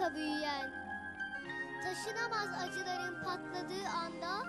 hızla büyüyen, taşınamaz acıların patladığı anda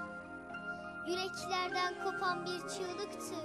yüreklerden kopan bir çığlıktı.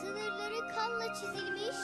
Sınırları kanla çizilmiş,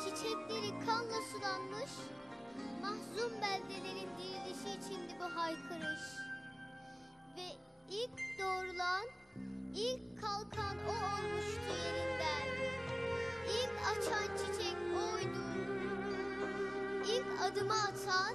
çiçekleri kanla sulanmış, mahzun beldelerin dirilişi içindi bu haykırış. Ve ilk doğrulan, ilk kalkan o olmuştu yerinden. Adımı atan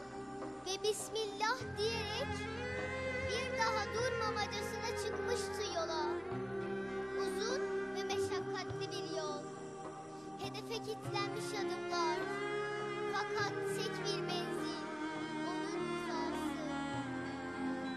ve Bismillah diyerek bir daha durmamacasına çıkmıştı yola. Uzun ve meşakkatli bir yol. Hedefe kilitlenmiş adımlar. Fakat tek bir menzil. Onun rızası.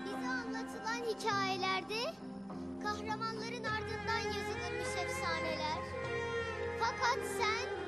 Bize anlatılan hikayelerde kahramanların ardından yazılırmış efsaneler. Fakat sen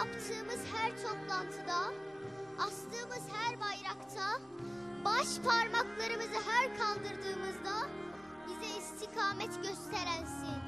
Yaptığımız her toplantıda, astığımız her bayrakta, baş parmaklarımızı her kaldırdığımızda bize istikamet gösterensin.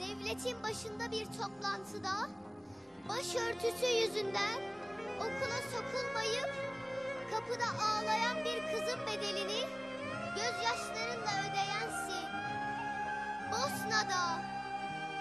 Devletin başında bir toplantıda başörtüsü yüzünden okula sokulmayıp kapıda ağlayan bir kızın bedelini gözyaşlarınla ödeyensin. Bosna'da,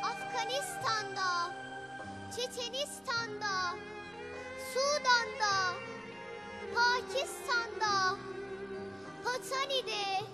Afganistan'da, Çeçenistan'da, Sudan'da, Pakistan'da, Patani'de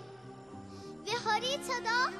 ve haritada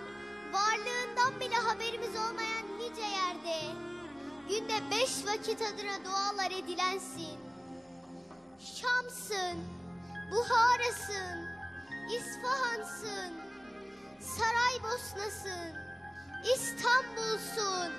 varlığından bile haberimiz olmayan nice yerde günde beş vakit adına dualar edilensin. Şam'sın, Buhara'sın, İsfahan'sın, Saraybosna'sın, İstanbul'sun,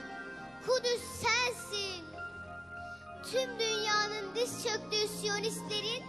çöktüğü Siyonistlerin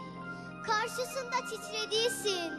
karşısında titrediğisin.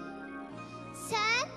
Sen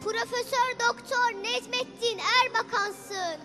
Profesör Doktor Necmettin Erbakansın.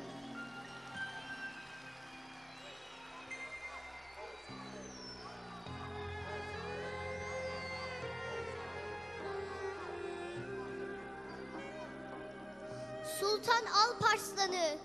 Sultan Alparslan'ı,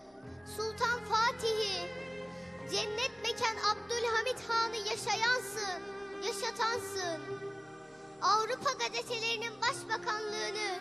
Sultan Fatih'i, cennet mekan Abdülhamit Han'ı yaşayansın, yaşatansın. Avrupa gazetelerinin başbakanlığını,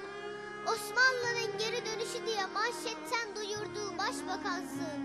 Osmanlı'nın geri dönüşü diye manşetten duyurduğu başbakansın.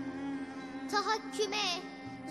Tahakküme,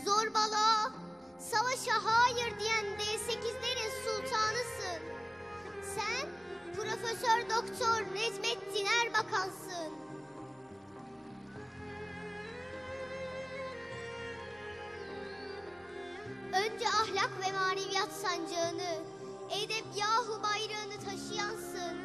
zorbalığa, savaşa hayır diyen D8'lerin sultanısın. Sen Profesör Doktor Necmettin Önce ahlak ve maneviyat sancağını, edep yahu bayrağını taşıyansın.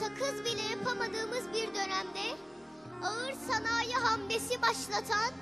Sakız bile yapamadığımız bir dönemde ağır sanayi hamlesi başlatan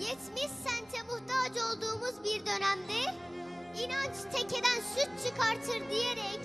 70 sente muhtaç olduğumuz bir dönemde inanç tekeden süt çıkartır diyerek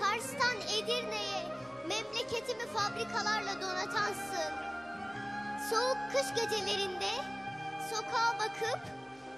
Kars'tan Edirne'ye memleketimi fabrikalarla donatansın. Soğuk kış gecelerinde sokağa bakıp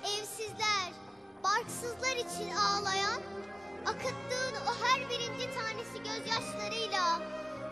evsizler, barksızlar için ağlayan, akıttığın o her birinci tanesi gözyaşlarıyla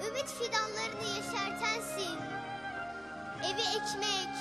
ümit fidanlarını yeşertensin. Evi ekmek,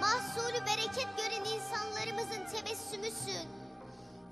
mahsulü bereket gören insanlarımızın tebessümüsün.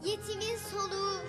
Yetimin soluğu,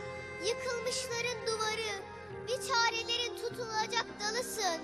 yıkılmışların duvarı, biçarelerin tutulacak dalısın.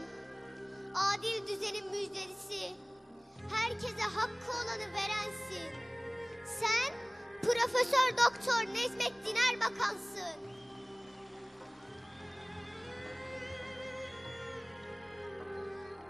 Adil düzenin müjdecisi, herkese hakkı olanı verensin. Sen Profesör Doktor Necmettin Erbakansın.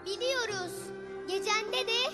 Biliyoruz gecende de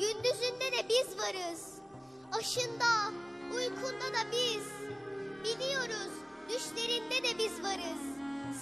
gündüzünde de biz varız. Aşında, uykunda da biz. Biliyoruz düşlerinde de biz varız.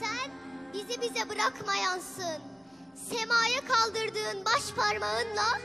Sen bizi bize bırakmayansın. Semaya kaldırdığın baş parmağınla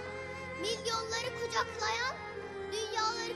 milyonları kucaklayan,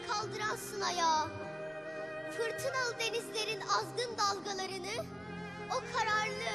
kaldıransın ayağa. Fırtınalı denizlerin azgın dalgalarını o kararlı,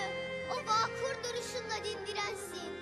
o vakur duruşunla dindirensin.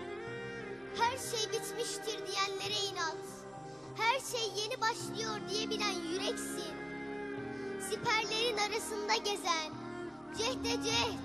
Her şey bitmiştir diyenlere inat. Her şey yeni başlıyor diyebilen yüreksin. Siperlerin arasında gezen, cehde cehd,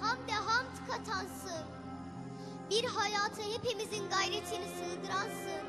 hamde hamd katansın. Bir hayata hepimizin gayretini sığdıransın.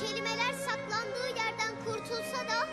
Kelimeler saklandığı yerden kurtulsa da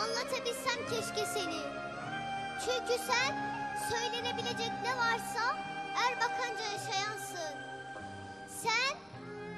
anlatabilsem keşke seni. Çünkü sen söylenebilecek ne varsa Erbakanca yaşayansın. Sen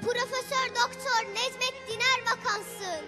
Profesör Doktor Necmettin Erbakansın.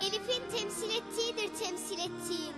Elif'in temsil ettiğidir temsil ettiğin.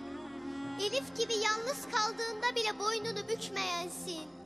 Elif gibi yalnız kaldığında bile boynunu bükmeyensin.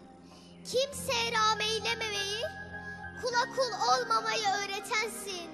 Kimseye rağmen eylememeyi, kula kul olmamayı öğretensin.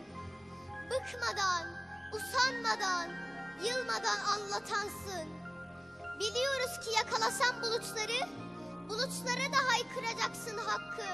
Bıkmadan, usanmadan, yılmadan anlatansın. Biliyoruz ki yakalasan bulutları, bulutlara da haykıracaksın hakkı.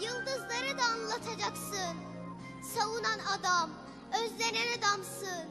Yıldızları da anlatacaksın. Savunan adam, özlenen adamsın.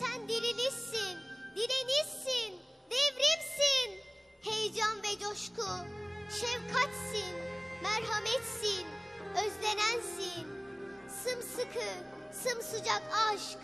Sen dirilişsin, direnişsin, devrimsin. Heyecan ve coşku, şefkatsin, merhametsin, özlenensin. Sımsıkı, sımsıcak aşk,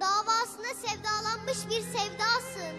davasına sevdalanmış bir sevdasın.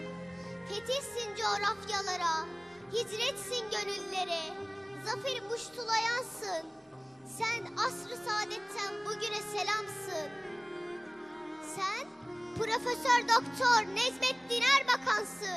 Fetihsin coğrafyalara, hicretsin gönüllere, zaferi muştulayansın. Sen asr-ı saadetten bugüne selamsın. Sen Profesör Doktor Necmettin Erbakansın.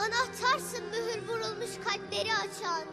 Anahtarsın mühür vurulmuş kalpleri açan.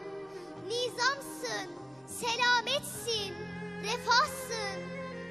Nizamsın, selametsin, refahsın,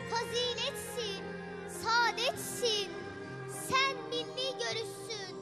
faziletsin, saadetsin. Sen milli görüşsün,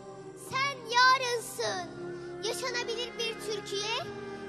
sen yarınsın. Yaşanabilir bir Türkiye,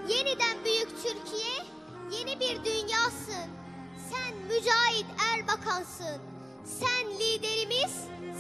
yeniden büyük Türkiye, yeni bir dünyasın. Sen Mücahit Erbakansın. Sen liderimiz,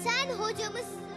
sen hocamızsın.